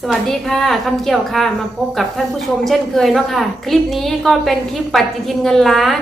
สวัสดีค่ะคำเกี่ยวค่ะ มาพบกับท่านผู้ชมเช่นเคยเนาะค่ะ คลิปนี้ก็เป็นคลิปปฏิทินเงินล้าน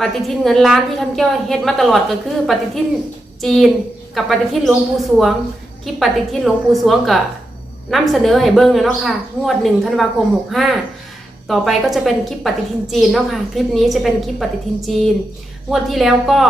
ปฏิทินเงินล้านที่คำเกี่ยวเฮ็ดมาตลอดก็คือ ปฏิทินจีน กับปฏิทินหลวงปู่สวง คลิปปฏิทินหลวงปู่สวงก็นำเสนอให้เบิ่งเลยเนาะค่ะ งวดหนึ่งธันวาคม 65 ต่อไปก็จะเป็นคลิปปฏิทินจีนเนาะค่ะ คลิปนี้จะเป็นคลิปปฏิทินจีน งวดที่แล้วก็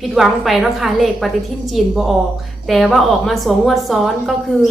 ผิดหวังไปเนาะค่ะ เลขปฏิทินจีนบ่ออก แต่ว่าออกมาสองงวดซ้อนก็คือ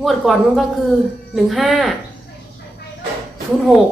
งวดก่อนนู้นก็คือหนึ่งห้าศูนย์หก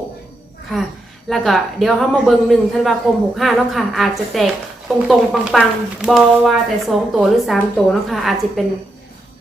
ค่ะ แล้วก็เดี๋ยวเขามาเบิงหนึ่งธันวาคมหกห้าเนาะค่ะ อาจจะแตกตรงตรงๆ ปังๆ บอว่าแต่สองตัวหรือสามตัวเนาะค่ะ อาจจะเป็น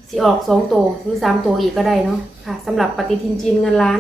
สีออกสองตัวหรือสามตัวอีกก็ได้เนาะค่ะสำหรับปฏิทินจีนเงินล้าน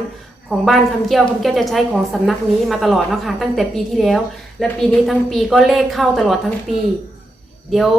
ของบ้านคำเกี้ยวคำเกี้ยวจะใช้ของสำนักนี้มาตลอดเนาะค่ะ ตั้งแต่ปีที่แล้ว และปีนี้ทั้งปีก็เลขเข้าตลอดทั้งปี เดี๋ยว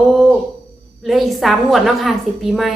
เหลืออีกสามงวดเนาะค่ะสิปีใหม่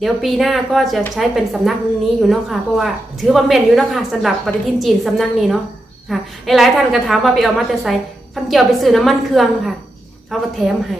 เดี๋ยวปีหน้าก็จะใช้เป็นสำนักนี้อยู่เนาะค่ะ เพราะว่าถือว่าแม่นอยู่เนาะค่ะสำหรับปฏิทินจีนสำนักนี้เนาะค่ะหลายๆท่านก็ถามว่าไปเอามาแต่ไสคำเกี่ยวไปซื้อน้ำมันเครื่องค่ะ เขาก็แถมให้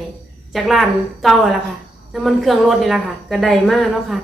จากร้านเก่าแล้วค่ะ น้ำมันเครื่องรถนี่แหละค่ะ ก็ได้มากเนาะค่ะ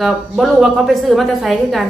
ก็บ่รู้ว่าเขาไปซื้อมาแต่ไสคือกัน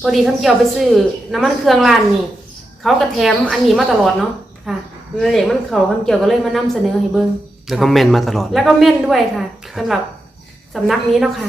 พอดีคำเกี่ยวไปซื้อน้ำมันเครื่องร้านนี่เขาก็แถมอันนี้มาตลอดเนาะค่ะเลยมันเขาคำเกี่ยวก็เลยมานำเสนอให้เบิ่งแล้วก็แม่นมาตลอด แล้วก็เม่นด้วยค่ะครับสำหรับสำนักนี้เนาะค่ะ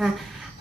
ค่ะ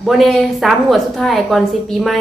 โบเนสามหัวดสุดท้ายก่อนสิปีใหม่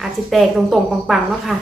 อาจจะแตกตรงๆปังๆเนาะค่ะ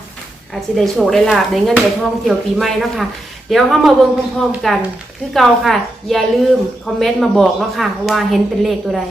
อาจจะได้โชคได้ลาบได้เงินได้ทองเที่ยวปีใหม่เนาะค่ะ เดี๋ยวเข้ามาเบิ่งพร้อมๆกัน คือเก่าค่ะ อย่าลืมคอมเมนต์มาบอกเนาะค่ะว่าเห็นเป็นเลขตัวใด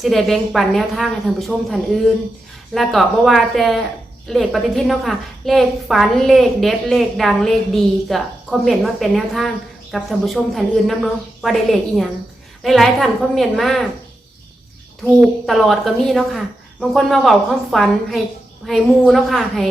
จะได้แบ่งปันแนวทางให้ท่านผู้ชมท่านอื่น แล้วก็บ่ว่าแต่เลขปฏิทินเนาะค่ะ เลขฝันเลขเด็ดเลขดังเลขดีก็คอมเมนต์มาเป็นแนวทางกับท่านผู้ชมท่านอื่นนํเนาะว่าได้เลขอีหยังหลายๆท่านคอมเมนต์มาก ถูกตลอดก็มีเนาะค่ะบางคนมาเว้าความฝันให้ให้หมูเนาะค่ะให้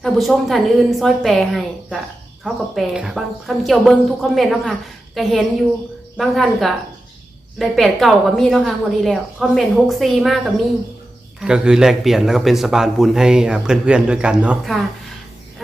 ท่านผู้ชมท่านอื่นซอยแปลให้ก็เขาก็แปลครับบางคำเกี่ยวเบิ่งทุกคอมเมนต์เนาะค่ะก็เห็นอยู่บางท่านก็ได้แปดเก่าก็มีเนาะค่ะงวดที่แล้วคอมเมนต์หกซีมากก็มีค่ะก็คือแลกเปลี่ยนแล้วก็เป็นสะพานบุญให้อ่าเพื่อนๆด้วยกันเนาะค่ะท่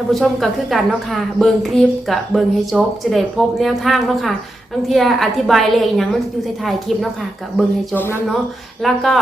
านผู้ชมก็คือกันเนาะค่ะ เบิงคลิปกับเบิงให้จบ จะได้พบแนวทางเนาะค่ะบางทีอธิบายเลขอย่างมันอยู่ท้ายๆคลิปเนาะค่ะกับเบิงให้จบนํเนาะแล้วก็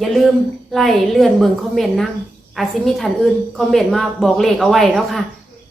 อย่าลืมไล่เลื่อนเบิงคอมเมนต์นํอาจสิมีท่านอื่นคอมเมนต์มาบอกเลขเอาไว้เนาะค่ะ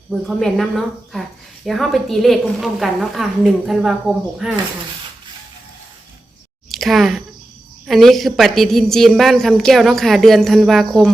เบิงคอมเมนต์นํเนาะค่ะ เดี๋ยวเฮาไปตีเลขพร้อมๆกันเนาะค่ะ1ธันวาคม65ค่ะ ค่ะ อันนี้คือปฏิทินจีนบ้านคำแก้วเนาะค่ะ เดือนธันวาคม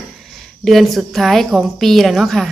65เดือนสุดท้ายของปีแล้วเนาะค่ะ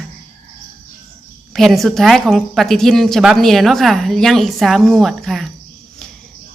แผ่นสุดท้ายของปฏิทินฉบับนี้แล้วเนาะค่ะยังอีกสามงวดค่ะ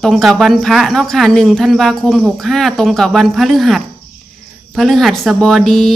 ตรงกับวันพระเนาะค่ะหนึ่งธันวาคม65ตรงกับวันพฤหัสพฤหัสบดี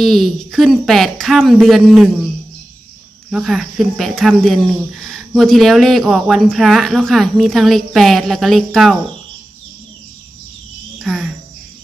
ขึ้นแปดค่ำเดือนหนึ่งเนาะค่ะขึ้นแปดค่ำเดือนหนึ่งงวดที่แล้วเลขออกวันพระเนาะค่ะมีทั้งเลขแปดแล้วก็เลขเก้าค่ะ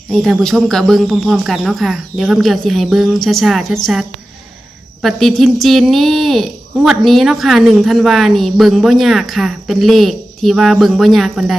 อันนี้ท่านผู้ชมกับเบิงพร้อมๆ กันเนาะค่ะเดี๋ยวคำเกี่ยวสิให้เบิงช้าๆชัดๆปฏิทินจีนนี่ งวดนี้เนาะค่ะหนึ่งธันวานี่เบิงบ่ยากค่ะ เป็นเลขที่ว่าเบิงบ่ยากปานใด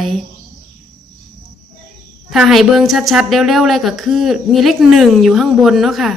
ถ้าให้เบิงชัดๆเร็วๆเลยก็คือ มีเลขหนึ่งอยู่ข้างบนเนาะค่ะ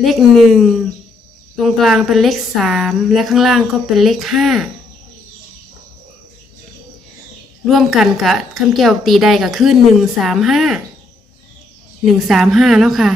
เลขหนึ่งตรงกลางเป็นเลขสามและข้างล่างก็เป็นเลขห้าร่วมกันกับคำแก้วตีใดก็คือหนึ่งสามห้าหนึ่งสามห้าเนาะค่ะ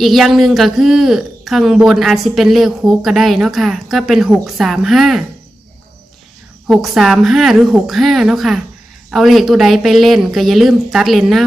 อีกอย่างหนึ่งก็คือ ข้างบนอาจจะเป็นเลขหกก็ได้เนาะค่ะ ก็เป็นหกสามห้าหกสามห้าหรือหกห้าเนาะค่ะ เอาเลขตัวใดไปเล่นก็อย่าลืมตัดเลนน้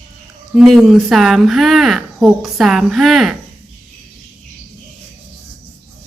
ำหนึ่งสามห้าหกสามห้า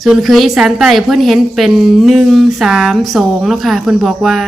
ส่วนเคยอีสานใต้เพื่อนเห็นเป็นหนึ่งสามสองเนาะค่ะ เพื่อนบอกว่า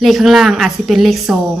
เลขข้างล่างอาจจะเป็นเลขสอง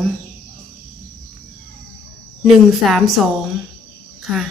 หนึ่งสามสองค่ะ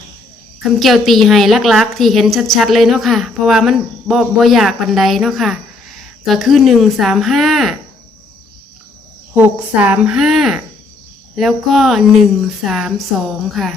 คำเกี่ยวตีให้ลักๆ ที่เห็นชัดๆเลยเนาะค่ะ เพราะว่ามันบ่บ่อยากปันใดเนาะค่ะ ก็คือหนึ่งสามห้าหกสามห้าแล้วก็หนึ่งสามสองค่ะ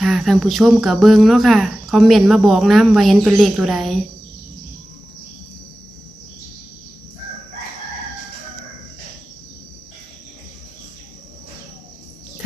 ค่ะท่านผู้ชมกับเบิงเนาะค่ะ คอมเมนต์มาบอกน้ำว่าเห็นเป็นเลขตัวใด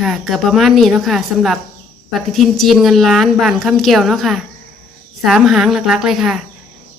ค่ะเกือบประมาณนี้เนาะค่ะสำหรับปฏิทินจีนเงินล้านบ้านคำแก้วเนาะค่ะสามหางหลักๆเลยค่ะ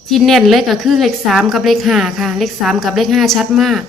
ที่เน้นเลยก็คือเลขสามกับเลขห้าค่ะ เลขสามกับเลขห้าชัดมาก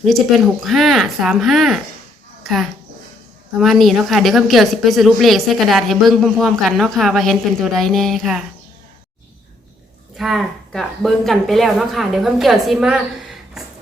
หรือจะเป็นหกห้าสามห้าค่ะ ประมาณนี้เนาะค่ะ เดี๋ยวคำเกี่ยวสิไปสรุปเลขใส่กระดาษให้เบิ่งพร้อมๆกันเนาะค่ะว่าเห็นเป็นตัวใดแน่ค่ะ ค่ะก็เบิ่งกันไปแล้วเนาะค่ะ เดี๋ยวคำเกี่ยวสิมา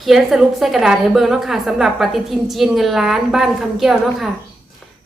เขียนสรุปใส่กระดาษให้เบิ่งเนาะค่ะสำหรับปฏิทินจีนเงินล้านบ้านคำแก้วเนาะค่ะ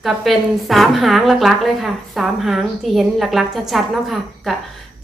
ก็เป็นสามหางหลักๆเลยค่ะสามหางที่เห็นหลักๆชัดๆเนาะค่ะก็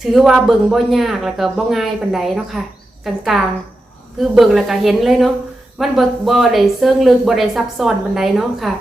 ถือว่าเบิ่งบ่ยากแล้วก็บ่ง่ายปานใดเนาะค่ะกลางๆ คือเบิ่งแล้วก็เห็นเลยเนาะมันบ่บ่ได้เซิงลึกบ่ได้ซับซ้อนปานใดเนาะค่ะ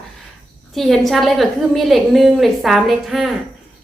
ที่เห็นชัดเลยก็คือมีเลขหนึ่งเลขสามเลขห้า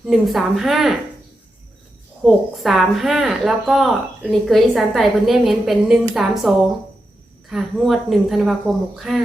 หนึ่งสามห้าหกสามห้าแล้วก็นี่เคยอีสานใต้เพิ่นได้เห็นเป็นหนึ่งสามสอง ค่ะ งวดหนึ่งธันวาคมหกห้า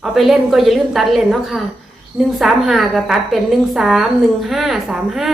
เอาไปเล่นก็อย่าลืมตัดเล่นเนาะค่ะหนึ่งสามห้าก็ตัดเป็นหนึ่งสามหนึ่งห้าสามห้า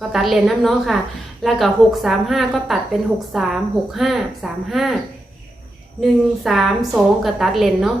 ก็ตัดเล่นน้ำเนาะค่ะ แล้วก็หกสามห้าก็ตัดเป็นหกสามหกห้าสามห้าหนึ่งสามสองก็ตัดเล่นเนาะ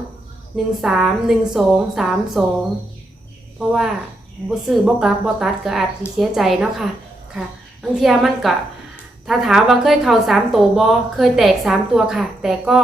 หนึ่งสามหนึ่งสองสามสองเพราะว่าบซื้อบกลับบตัดก็อาจสิเสียใจเนาะค่ะค่ะบางทีมันก็ถ้าถามว่าเคยเข้าสามตัวบ่เคยแตกสามตัวค่ะ แต่ก็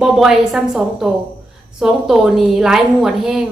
บ่บ่อยซ้ำสองตัวสองตัวนี่หลายงวดแห้ง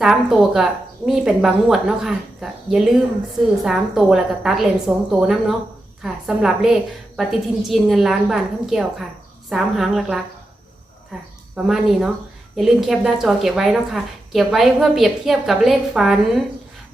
สามตัวก็มีเป็นบางงวดเนาะค่ะก็อย่าลืมซื้อสามตัวแล้วก็ตัดเลนสองตัวนํเนาะค่ะสำหรับเลขปฏิทินจีนเงินล้านบาทข้ามแก้วค่ะสามหางหลักๆค่ะ ประมาณนี้เนาะอย่าลืมแคปหน้าจอเก็บไว้เนาะค่ะเก็บไว้เพื่อเปรียบเทียบกับเลขฝัน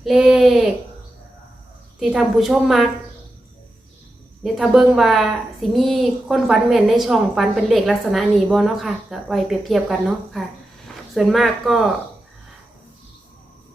เลข ที่ทำผู้ชมมัก เดี๋ยวถ้าเบิ่งว่าสิมีคนฝันแม่นในช่องฝันเป็นเลขลักษณะนี้บ่เนาะค่ะก็ไว้เปรียบเทียบกันเนาะค่ะ ส่วนมากก็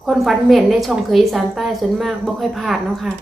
คนฝันแม่นในช่องเคยอีสานใต้ส่วนมากบ่ค่อยพลาดเนาะค่ะ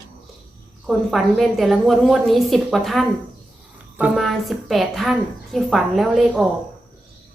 คนฝันแม่นแต่ละงวดงวดนี้สิบกว่าท่าน ประมาณสิบแปดท่านที่ฝันแล้วเลขออก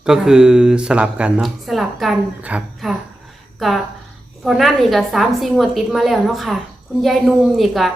ก็คือสลับกันเนาะสลับกันครับ ค่ะก็พอนั่นนี่ก็สามสี่งวดติดมาแล้วเนาะค่ะ คุณยายนุ่มนี่ก็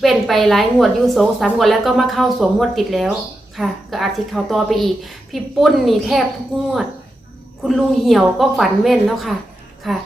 เว้นไปหลายงวดอยู่สองสามงวดแล้วก็มาเข้าสวงงวดติดแล้วค่ะ ก็อาจจะเข้าต่อไปอีก พี่ปุ้นนี่แทบทุกงวด คุณลุงเหี่ยวก็ฝันแม่นแล้วค่ะค่ะ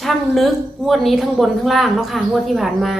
ช่างนึกงวดนี้ทั้งบนทั้งล่างแล้วค่ะงวดที่ผ่านมา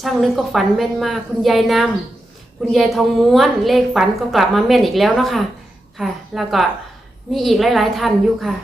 ช่างนึกก็ฝันแม่นมากคุณยายนำคุณยายทองม้วนเลขฝันก็กลับมาแม่นอีกแล้วเนาะค่ะค่ะ แล้วก็มีอีกหลาย ๆท่านอยู่ค่ะ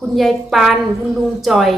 คุณยายปันคุณลุงจอย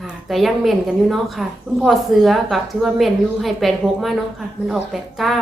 ค่ะแต่ยังเม่นกันอยู่เนาะค่ะ คุณพ่อเสือก็ถือว่าเม่นอยู่ให้แปดหกมาเนาะค่ะ มันออกแปดเก้า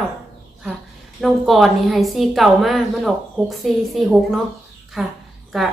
ค่ะน้องกรนี่ให้ซีเก่ามากมันออกหกซีซีหกเนาะค่ะก็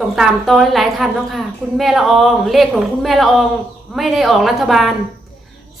ต้องตามต่อหลายๆท่านเนาะค่ะ คุณแม่ละออง เลขของคุณแม่ละอองไม่ได้ออกรัฐบาล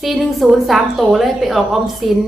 ซีหนึ่งศูนย์สามโตวเลยไปออกออมสิน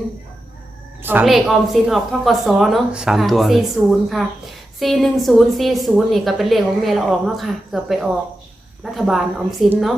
ออกเลขออมสินออกทกสเนาะสามตัวเลยสี่ศูนย์ค่ะสี่หนึ่งศูนย์สี่ศูนย์นี่ก็เป็นเลขของแม่ละอองเนาะค่ะ เกิดไปออก รัฐบาลออมสินเนาะ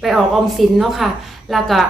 ไปออกออมสินเนาะค่ะ แล้วก็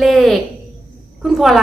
เลข คุณพอไล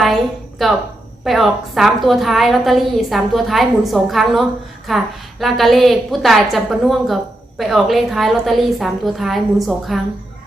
กับไปออกสามตัวท้ายลอตเตอรี่สามตัวท้ายหมุนสองครั้งเนาะค่ะแล้วก็เลขผู้ตายจำปะน่วงกับไปออกเลขท้ายลอตเตอรี่สามตัวท้ายหมุนสองครั้ง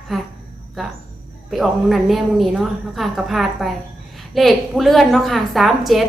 ค่ะก็ไปออกมุมนั้นแน่มุนี้เนาะเนาะค่ะก็พลาดไป เลขผู้เลื่อนเนาะค่ะสามเจ็ด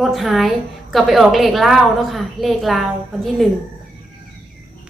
รถหายก็ไปออกเลขเล่าเนาะค่ะ เลขเลาววันที่หนึ่ง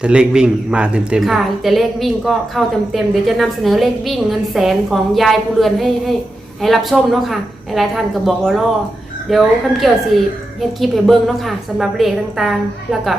แต่เลขวิ่งมาเต็มเต็มค่ะ แต่เลขวิ่งก็เข้าเต็มๆเดี๋ยวจะนำเสนอเลขวิ่งเงินแสนของยายผู้เรือนให้ให้ให้รับชมเนาะค่ะหลายท่านก็บอกว่ารอเดี๋ยวคันเกี่ยวสีเฮ็ดคลิปให้เบิ่งเนาะค่ะสำหรับเลขต่างๆ แล้วก็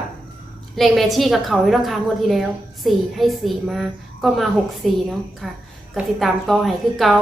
เลขแมชี่กับเขาที่ราคางวดที่แล้วสี่ให้สี่มาก็มาหกสี่เนาะค่ะก็ติดตามต่อให้คือเกา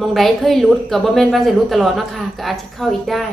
มองใดเคยรุดกับบ่แม่นว่าจะรุดตลอดเนาะค่ะก็อาจจะเข้าอีกได้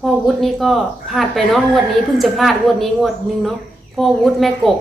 พ่อวุฒินี่ก็พลาดไปเนาะงวดนี้เพิ่งจะพลาดงวดนี้งวดหนึงเนาะพ่อวุฒิแม่กบ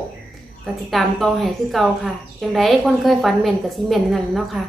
ก็ติดตามต่อให้คือเก่าค่ะจังไดคนเคยฝันแม่นกับสิแม่นนั่นเนาะค่ะ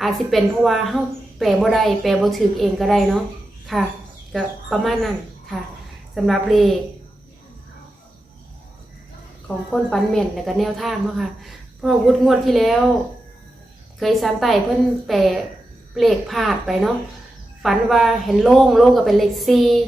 อาจสิเป็นเพราะว่าเฮาแปลบ่ได้แปลบ่ถูกเองก็ได้เนาะค่ะก็ประมาณนั้นค่ะสำหรับเลขของคนฝันแม่นและก็แนวทางเนาะค่ะเพราะวุฒิงวดที่แล้ว เคยสามไต่เพิ่นแปลเลขพลาดไปเนาะฝันว่าเห็นโล่งโล่งก็เป็นเลข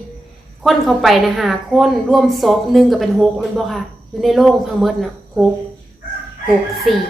4คนเข้าไปนะหาคนร่วมศพหนึ่งก็เป็นหกมันบ่ค่ะ อยู่ในโล่งทั้งหมดน่ะ หกหกสี่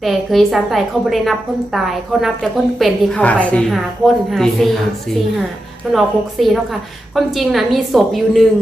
แต่เคยสามไต่เขาไม่ได้นับคนตาย เขานับแต่คนเป็นที่เข้าไปนะหาคนหาสี่สี่หามันออกหกสี่เนาะค่ะ ความจริงนะมีศพอยู่หนึ่ง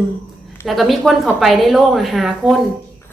แล้วก็มีคนเข้าไปในโล่งน่ะหาคน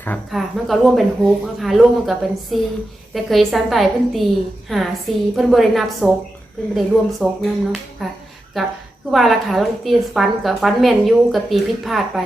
ครับค่ะ มันก็ร่วมเป็นหกนะคะร่วมมันก็เป็นสี่แต่เคยสามไต่เพิ่นตีหาสี่เพิ่นบรินับศพเพิ่นบ่ได้ร่วมศพนั่นเนาะค่ะก็คือว่าราคาลางตีฟันกับฟันแม่นอยู่กับตีผิดพลาดไป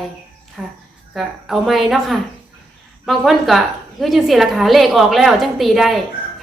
ค่ะก็เอาไม่เนาะค่ะ บางคนก็คือจังสี่ราคาเลขออกแล้วจังตีได้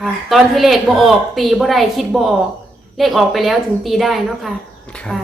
ค่ะ ตอนที่เลขบ่ออกตีบ่ได้คิดบ่ออก เลขออกไปแล้วถึงตีได้เนาะค่ะครับ ค่ะ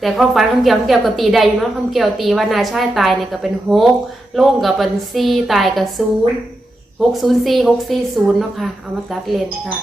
แต่ความฝันคำเกี่ยวคำเกี่ยวก็ตีได้อยู่เนาะคำเกี่ยวตีว่านาชายตายเนี่ยก็เป็นหกโล่งกับเป็นสี่ตายกับศูนย์หกศูนย์สี่หกสี่ศูนย์เนาะค่ะเอามาตัดเลนค่ะ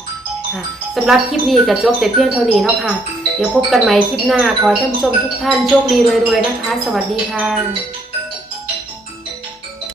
ค่ะสำหรับคลิปนี้ก็จบแต่เพียงเท่านี้เนาะค่ะ เดี๋ยวพบกันใหม่คลิปหน้าขอให้ท่านผู้ชมทุกท่านโชคดีรวยๆนะคะ สวัสดีค่ะ